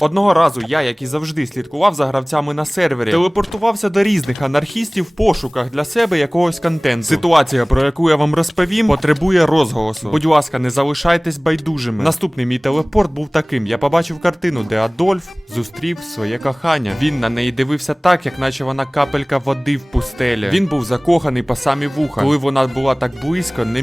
Одного разу я, як і завжди, слідкував за гравцями на сервері, телепортувався до різних анархістів в пошуках для себе якогось контенту. Ситуація, про яку я вам розповім, потребує розголосу. Будь ласка, не залишайтесь байдужими. Наступний мій телепорт був таким: я побачив картину, де Адольф зустрів своє кохання. Він на неї дивився так, як наче вона капелька води в пустелі. Він був закоханий по самі вуха. Коли вона була так близько, не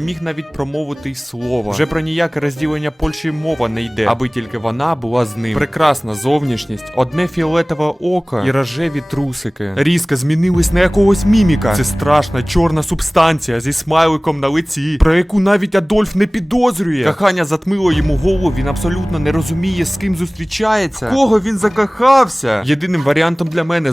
міг навіть промовити й слова. Вже про ніяке розділення Польщі мова не йде, аби тільки вона була з ним. Прекрасна зовнішність, одне фіолетове око і рожеві трусики. Різко змінились на якогось міміка. Це страшна чорна субстанція зі смайликом на лиці, про яку навіть Адольф не підозрює. Кохання затмило йому голову, він абсолютно не розуміє, з ким зустрічається. Кого він закохався? Єдиним варіантом для мене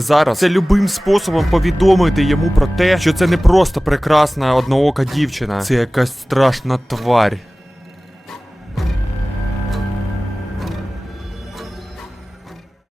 зараз це любим способом повідомити йому про те, що це не просто прекрасна одноока дівчина, це якась страшна тварь.